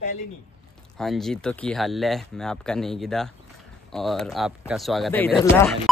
पहले नहीं हाँ जी तो की हाल है? मैं आपका नेगिदा और आपका स्वागत है मेरे। Channel.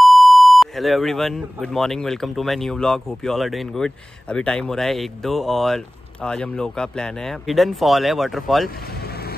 Hello everyone good morning welcome to my new blog hope you all are doing good अभी टाइम हो रहा है एक दो और आज हम लोगों का प्लान है। हिडन फॉल है वाटरफॉल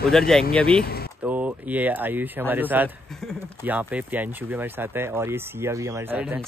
उधर जाएँगे अभी। तो ये आयुष है हमारे साथ। यहाँ पे प्रियांशु भी हमारे साथ है और ये सिया भी हमारे साथ है।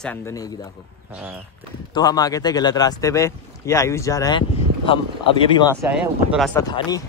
को। हाँ तो हम आ गए थे गलत रास्ते पे। ये आयुष जा रहा है। हम अब ये भी वहाँ से आए हैं ऊपर तो रास्ता था नहीं।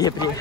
ये प्रिय।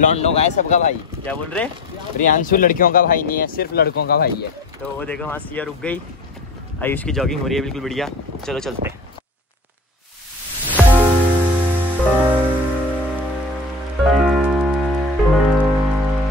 लॉन्डो का है सबका भाई। क्या बोल रहे? प्रियांशु लड़कियों का भाई नहीं है सिर्फ़ लड़कों का भाई है। तो वो देखो वहाँ सिया रुक गई। आयुष की जॉगिंग हो रही है बिल्कुल बढ़िया। चलो चलते हैं।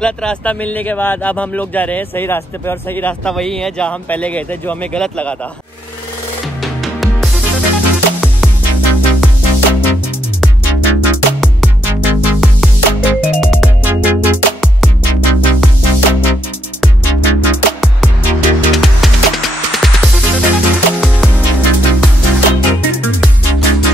गलत रास्ता मिलने के बाद अब हम लोग जा रहे हैं सही रास्ते पे और सही रास्ता वही है जहाँ हम पहले गए थे जो हमें गलत लगा था।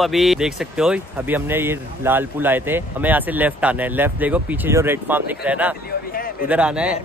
अभी देख सकते हो, अभी हमने ये लाल पुल आए थे। हमें यहाँ से लेफ़्ट आना है। लेफ़्ट देखो, पीछे जो रेड फार्म दिख रहा है ना, उधर आना है।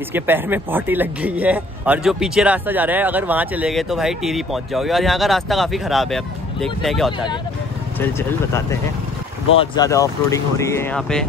इसके पैर में पॉटी लग गई है। और जो पीछे रास्ता जा रहा है, अगर वहाँ चले गए तो भाई टीरी पहुँच जाओगे। और यहाँ का रास्ता काफ़ी ख़राब है। अब देखते हैं क्या होता है चल चल, बताते हैं। बहुत ज़्यादा ऑफ़ हो रही है यहाँ पे।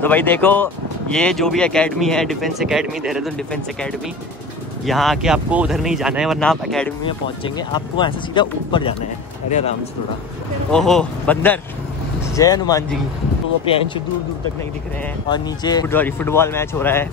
तो भाई देखो, ये जो भी एकेडमी है defence academy Dehradun defence academy यहाँ आके आपको उधर नहीं जाना है वरना आप अकेडमी में पहुँच जाएँगे आपको ऐसा सीधा ऊपर जाना है। अरे आराम से थोड़ा। ओहो बंदर। जय हनुमान जी। की तो वो प्रियांशु दूर दूर तक नहीं दिख रहे हैं और नीचे फुटबॉल मैच हो रहा है।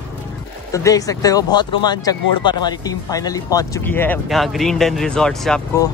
तो देख सकते हो बहुत रोमांचक मोड़ पर हमारी टीम फाइनली पहुँच चुकी है। यहाँ ग्रीन डेन रिजॉर्ट से आपको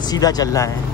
सीधा चलना है।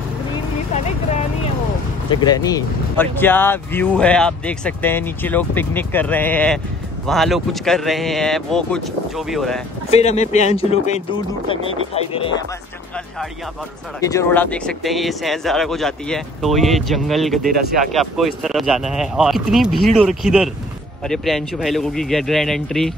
अच्छा ग्रैनी और क्या व्यू है आप देख सकते हैं। नीचे लोग पिकनिक कर रहे हैं। वहाँ लोग कुछ कर रहे हैं, वो कुछ जो भी हो रहा है। फिर हमें प्रियांशु लोग कहीं दूर दूर तक नहीं दिखाई दे रहे हैं। बस जंगल, झाड़ियाँ, बहुत सड़क। ये जो रोड आप देख सकते हैं, ये सहजारा को जाती है। तो ये जंगल गदेरा से आके आपको इस तरफ़ जाना है और कितनी भीड़ हो रखी इधर। अरे प्रियांशु भाई लोगों की grand entry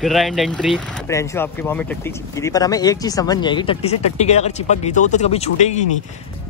grand entry Priyanshu आपके वहाँ में टट्टी चिपकी थी, पर हमें एक चीज़ समझ नहीं आएगी टट्टी से टट्टी गई अगर चिपक गई तो वो तो कभी छूटेगी नहीं।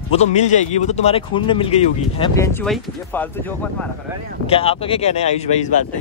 वो तो मिल जाएगी वो तो तुम्हारे खून में मिल गई होगी। है प्रियांशु भाई? ये फालतू जोक मत मारा करो यार क्या आपका क्या कहना है आयुष भाई इस बात पे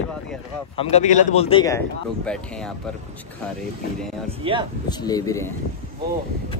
हम कभी गलत बोलते ही क्या है? लोग बैठे हैं यहाँ पर कुछ खा रहे पी रहे हैं और कुछ ले भी रहे हैं। वो।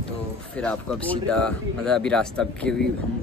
तो फिर आपको अब सीधा मतलब अभी रास्ता के भी हम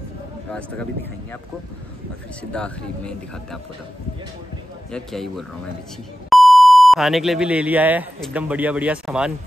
रास्ता का भी दिखाएँगे आपको और फिर सीधा आखिरी में दिखाते हैं आपको तब। यार क्या ही बोल रहा हूँ मैं बिच्छी। खाने के लिए भी ले लिया है एकदम बढ़िया बढ़िया सामान।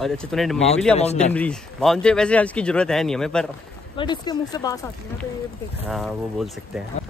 और अच्छा तूने भी लिया. माउंटेन ब्रीज माउंटेन वैसे इसकी ज़रूरत है नहीं हमें पर बट इसके मुँह से बास आती है ना तो ये हाँ वो बोल सकते हैं।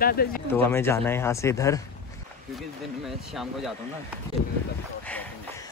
दादाजी। तो हमें जाना है यहाँ से इधर। क्योंकि दिन में शाम को जाता हूँ ना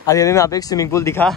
अभी हमें वहाँ पे एक स्विमिंग पूल दिखा।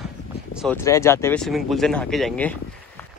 सोच रहे हैं जाते हुए स्विमिंग पूल से नहा के जाएँगे।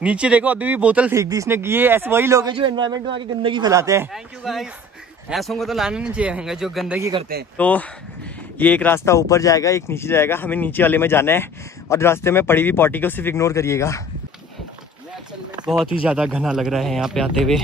नीचे देखो अभी भी बोतल फेंक दी इसने ये ऐसे वही लोग हैं जो एनवायरमेंट में आके गंदगी फैलाते हैं। थैंक यू गाइस ऐसों को तो लाना नहीं चाहिए जो गंदगी करते हैं। तो ये एक रास्ता ऊपर जाएगा एक नीचे जाएगा। हमें नीचे वाले में जाना है और रास्ते में पड़ी हुई पॉटी को सिर्फ़ इग्नोर करिएगा। बहुत ही ज़्यादा घना लग रहा है यहाँ पे आते हुए।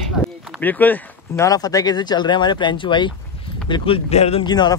बिल्कुल, नारा फतेह कैसे चल रहे हैं हमारे प्रेंचू भाई? बिल्कुल, देहरादून की नारा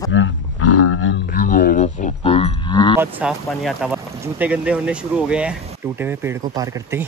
बहुत साफ़ पानी आता हुआ। जूते गंदे होने शुरू हो गए हैं। टूटे हुए पेड़ को पार करते ही।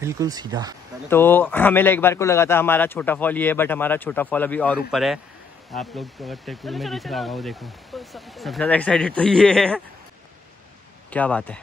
बिल्कुल सीधा। तो हमें एक बार को लगा था हमारा छोटा फॉल ये है बट हमारा छोटा फॉल अभी और ऊपर है। आप लोग को अगर में दिख रहा होगा, वो देखो। सबसे ज़्यादा एक्साइटेड तो ये है। क्या बात है।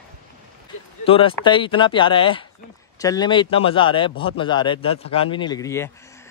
तो रास्ता ही इतना प्यारा है। चलने में इतना मज़ा आ रहा है बहुत मज़ा आ रहा है। दर्द थकान भी नहीं लग रही है।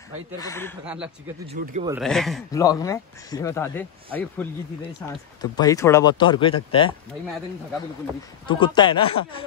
भाई तेरे को पूरी थकान लग चुकी है तू झूठ के बोल रहा है? ब्लॉग में? ये बता दे। अभी खुल गई थी तेरी सांस। तो भाई थोड़ा बहुत तो हर कोई थकता है। भाई मैं तो नहीं थका बिल्कुल भी। तू कुत्ता है ना?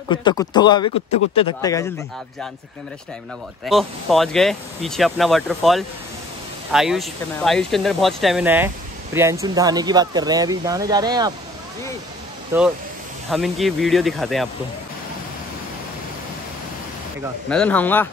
कुत्ता कुत्तों को अभी कुत्ते कुत्ते थकते क्या जल्दी? आप जान सकते हैं मेरा स्टेमिना बहुत है। तो पहुँच गए पीछे अपना वाटरफॉल आयुष आयुष के अंदर बहुत स्टेमिना है। प्रियांशु नहाने की बात कर रहे हैं अभी। नहाने जा रहे हैं आप? तो हम इनकी वीडियो दिखाते हैं आपको। मैं तो नहाऊँगा।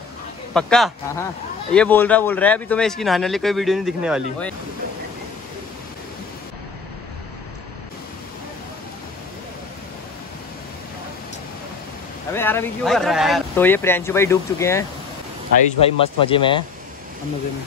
पक्का? हाँ हाँ। ये बोल रहा बोल रहा है अभी तुम्हें इसकी नहाने वाली कोई वीडियो नहीं दिखने वाली। अबे यार अभी क्यों कर रहा है यार? तो ये प्रियांशु भाई डूब चुके हैं। आयुष भाई मस्त मज़े में है। मज़े में।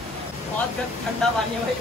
ठंडा पानी है भाई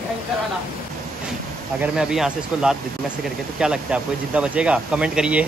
अगर मैं अभी यहाँ से इसको लाद देती हूँ ऐसे करके तो क्या लगता है आपको? ज़िंदा बचेगा? कमेंट करिए।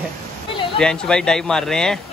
प्रियांशु भाई डाइव मार रहे हैं।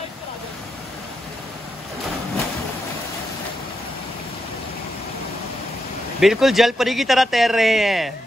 बिल्कुल जल परी की तरह तैर रहे हैं।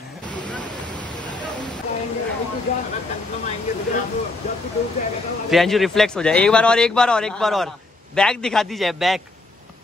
प्रियांशु रिफ्लेक्स हो जाए एक बार और एक बार और एक बार और। बैक दिखा दी जाए बैक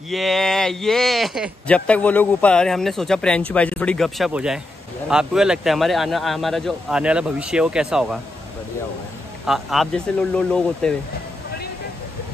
ये ये। जब तक वो लोग ऊपर आ रहे हैं हमने सोचा प्रियांशु भाई से थोड़ी गपशप हो जाए। आपको क्या लगता है हमारे आना हमारा जो आने वाला भविष्य है वो कैसा होगा? बढ़िया होगा। आप जैसे लो, लो, लोग होते हुए।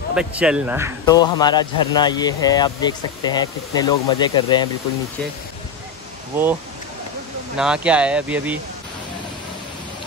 अबे चलना तो हमारा झरना ये है आप देख सकते हैं कितने लोग मज़े कर रहे हैं बिल्कुल नीचे। वो नहा के आया है अभी अभी।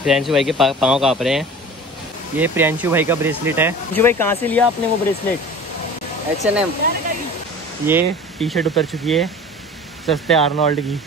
प्रियांशु भाई के पाँव काँप रहे हैं। ये प्रियांशु भाई का ब्रेसलेट है। प्रियांशु भाई कहाँ से लिया आपने वो ब्रेसलेट एच एन एम ये टी शर्ट उतर चुकी है। सस्ते आर्नोल्ड की।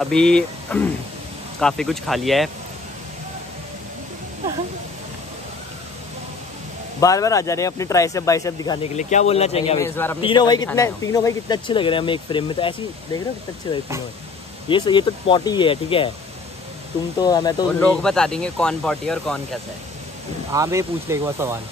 अभी काफ़ी कुछ खा लिया है। बार बार आ जा रहे हैं अपने ट्राइसेप बाइसेप दिखाने के लिए। क्या बोलना चाहेंगे तीनों भाई कितने तीनों भाई कितने अच्छे लग रहे हैं हमें एक फ्रेम में। तो ऐसे देख रहे हो कितने अच्छे लग रहे तीनों भाई। ये ये तो पॉटी है ठीक है। तुम तो हमें तो लोग बता देंगे कौन पॉटी और कौन कैसा है। हाँ भाई पूछ ले एक बार सवाल।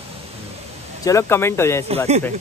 चलो कमेंट हो जाए इसी बात पे।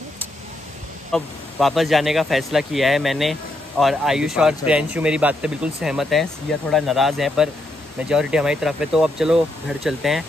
अब वापस जाने का फैसला किया है मैंने और आयुष और प्रियांशु मेरी बात पे बिल्कुल सहमत हैं। सिया थोड़ा नाराज़ है पर मेजोरिटी हमारी तरफ़ है तो अब चलो घर चलते हैं।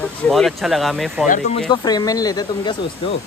बहुत अच्छा लगा हमें यार तुम मुझको फ्रेम में नहीं लेते तुम क्या सोचते हो?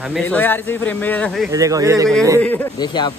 हमें यार इसे फ्रेम में। देखो ये देखो। देखिए आप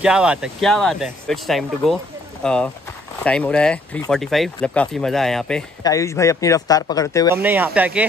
क्या बात है क्या बात है। It's time to go time हो रहा है थ्री फोर्टी फाइव मतलब काफ़ी मज़ा आया यहाँ पे। आयुष भाई अपनी रफ्तार पकड़ते हुए हमने यहाँ पे आके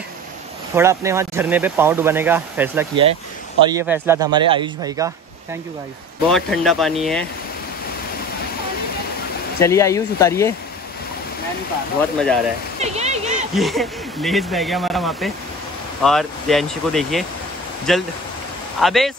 थोड़ा अपने वहाँ झरने पे पाँव डुबाने का फैसला किया है। और ये फैसला था हमारे आयुष भाई का। थैंक यू भाई बहुत ठंडा पानी है। चलिए आयुष उतारिए। बहुत मज़ा आ रहा है। ये लेस बह गया हमारा वहाँ पे। और प्रियांशु को देखिए। जल्द। अबे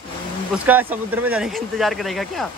उसका समुद्र में जाने का इंतज़ार करेगा क्या?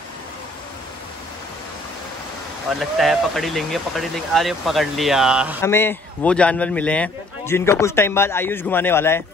और लगता है पकड़ लेंगे पकड़ लेंगे। अरे पकड़ लिया। हमें वो जानवर मिले हैं, जिनको कुछ टाइम बाद आयुष घुमाने वाला है।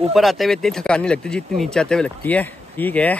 ऊपर आते हुए इतनी थकान नहीं लगती जितनी नीचे आते हुए लगती है। ठीक है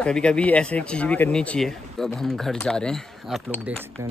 कभी कभी ऐसे एक चीज़ भी करनी चाहिए। तो अब हम घर जा रहे हैं। आप लोग देख सकते हो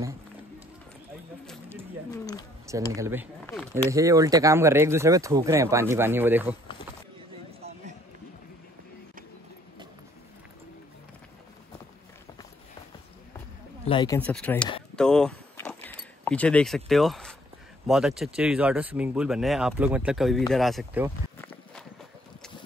चल निकल ये देखिए, ये उल्टे काम कर रहे हैं, एक दूसरे पे थूक रहे हैं। पानी पानी, वो देखो। लाइक एंड सब्सक्राइब तो पीछे देख सकते हो बहुत अच्छे अच्छे रिजॉर्ट और स्विमिंग पूल बने हैं। आप लोग मतलब कभी भी इधर आ सकते हो।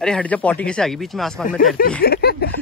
अरे हट जा पॉटी कैसे आ गई बीच में आसमान में तैरती है।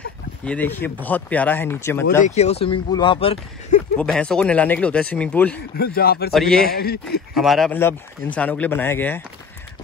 ये देखिए बहुत प्यारा है नीचे वो मतलब। देखिए वो स्विमिंग पूल वहाँ पर। वो भैंसों को नहलाने के लिए होता है स्विमिंग पूल जहाँ पर और ये हमारा मतलब इंसानों के लिए बनाया गया है।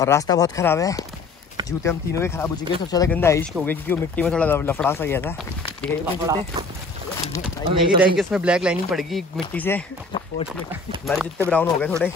और रास्ता बहुत खराब है। जूते हम तीनों के खराब हो चुके हैं। सबसे ज़्यादा गंदा आयुष के हो गए क्योंकि वो मिट्टी में थोड़ा लफड़ा सा गया था। दिखाइए अपने यही इसमें ब्लैक लाइनिंग पड़ेगी मिट्टी से। हमारे जूते ब्राउन हो गए थोड़े।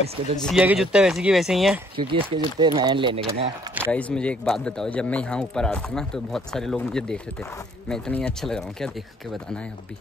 इसके तो सिया के जूते वैसे की वैसे ही हैं। क्योंकि इसके जूते नए लेने के ना। गाइस मुझे एक बात बताओ जब मैं यहाँ ऊपर आ रहा था ना तो बहुत सारे लोग मुझे देख रहे थे। मैं इतना ही अच्छा लग रहा हूँ क्या देख के बताना है अब भी?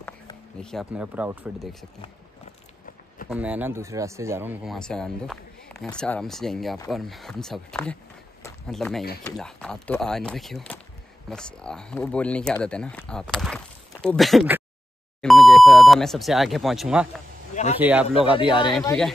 देखिए आप मेरा पूरा आउटफिट देख सकते हैं। तो मैं ना दूसरे रास्ते जा रहा हूँ उनको वहाँ से आने दो। यहाँ से आराम से जाएँगे आप और हम सब ठीक है? मतलब मैं ही अकेला। आप तो आ नहीं रखे हो। बस वो बोलने की आदत है ना आप आप वो बैंक मुझे पता था मैं सबसे आगे पहुँचूँगा। देखिए आप लोग अभी आ रहे हैं ठीक है?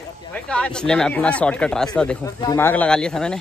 इसलिए मैं अपना शॉर्टकट रास्ता देखूँ। दिमाग लगा लिया था मैंने।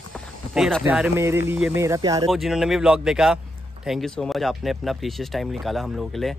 तेरा प्यार मेरे लिए मेरा प्यार। तो जिन्होंने भी ब्लॉग देखा थैंक यू सो मच आपने अपना प्रीशियस टाइम निकाला हम लोगों के लिए।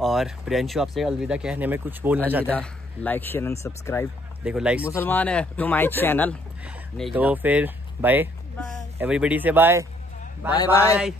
और प्रियंशु आपसे अलविदा कहने में कुछ बोलना चाहता है? लाइक शेयर एंड सब्सक्राइब देखो लाइक मुसलमान है टू माय चैनल तो फिर बाय एवरीबडी से बाय बाय बाय